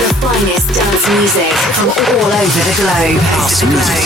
the finest dance music from all over the globe. House music.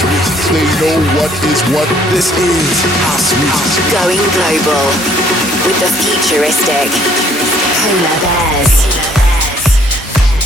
They know what is what. This is house music. Going global with the futuristic Polar Bears.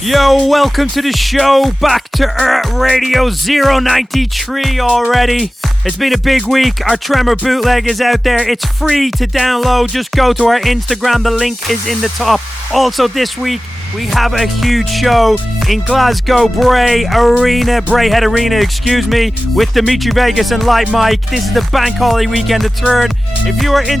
Yo, welcome to the show. Back to Earth Radio 093 already. It's been a big week. Our Tremor bootleg is out there. It's free to download. Just go to our Instagram. The link is in the top. Also, this week, we have a huge show in Glasgow Bray Arena, Braehead Arena, excuse me, with Dimitri Vegas and Like Mike. This is the bank holiday weekend, the third. If you are in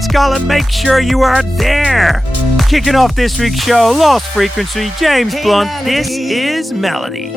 Scotland, make sure you are there. Kicking off this week's show, Lost Frequency, James Blunt. This is Melody.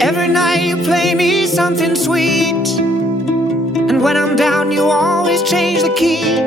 Every night you play me something sweet. And when I'm down, you always change the key.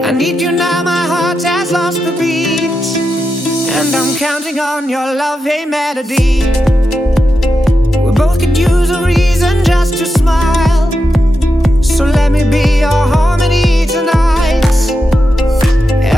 I need you now, my heart has lost the beat. And I'm counting on your love, hey melody. We both could use a reason just to smile. So let me be your harmony tonight.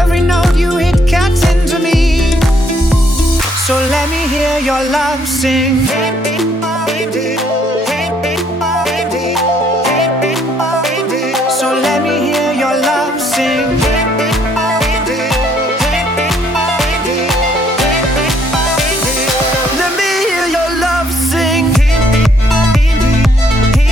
Every note you hit cuts into me. So let me hear your love sing.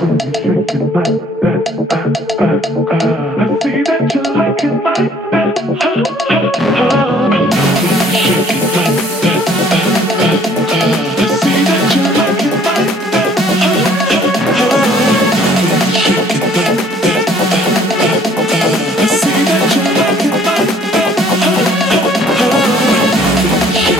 Bye.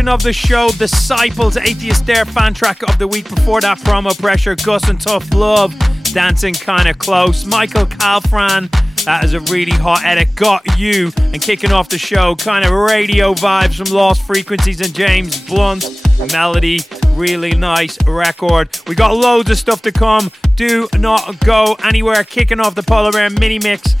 Of the show, Disciples, Atheist Dare fan track of the week. Before that, Promo Pressure, Guz and Tough Love, Dancing Kinda Close, Michael Calfran, that is a really hot edit, Got You, and kicking off the show, kind of radio vibes from Lost Frequencies and James Blunt, Melody, really nice record. We got loads of stuff to come, do not go anywhere, kicking off the Polar Bear mini mix,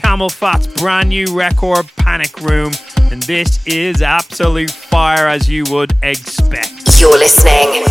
CamelPhat's brand new record, Panic Room and this is absolute fire as you would expect. You're listening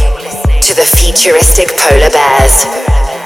to the futuristic Polar Bears.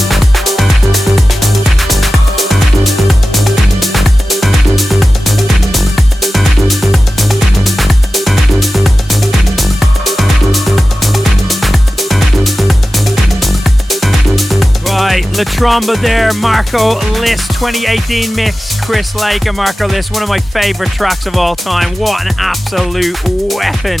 Tromba there, Marco Lys 2018 mix, Chris Lake and Marco Lys, one of my favorite tracks of all time. What an absolute weapon.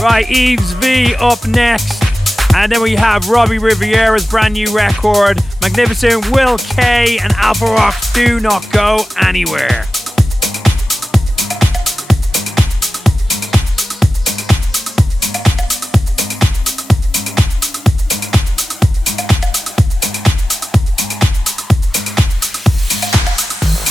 Right, Eves V up next. And then we have Robbie Rivera's brand new record, Magnificence Will K and Alpha Rocks Do Not Go Anywhere.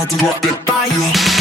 We about to rock that fire.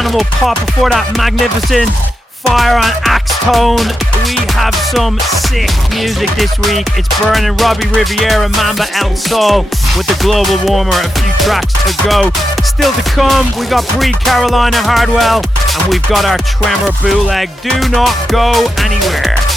Animal Pop. Before that, Magnificence Fire and Axtone. We have some sick music this week. It's Burning Robbie Rivera, Mamba El Sol with the Global Warmer a few tracks to go. Still to come, we got Breathe Carolina Hardwell and we've got our Tremor bootleg. Do not go anywhere.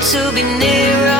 to be near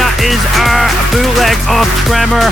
That is our bootleg of Tremor.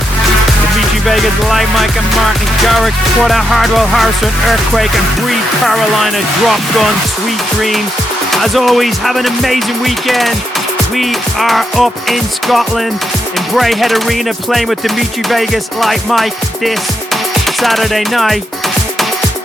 Dimitri Vegas, Like Mike and Martin Garrix. Before that, Hardwell Harrison, Earthquake and Breathe Carolina, Drop Gun, Sweet Dreams. As always, have an amazing weekend. We are up in Scotland in Braehead Arena playing with Dimitri Vegas, Like Mike this Saturday night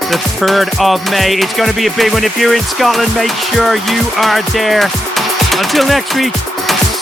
the 3rd of May. It's going to be a big one. If you're in Scotland, make sure you are there. Until next week,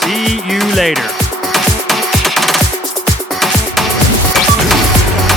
see you later.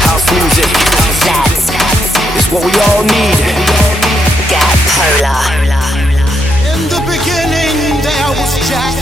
House music Let's is what we all need. get polar. In the beginning, there was Jack.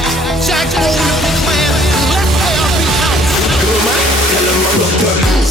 Jack owned the plan. Let there be house.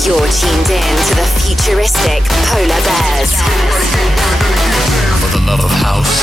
You're tuned in to the futuristic Polar Bears. For the love of house,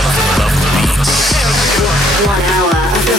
for the love of beats.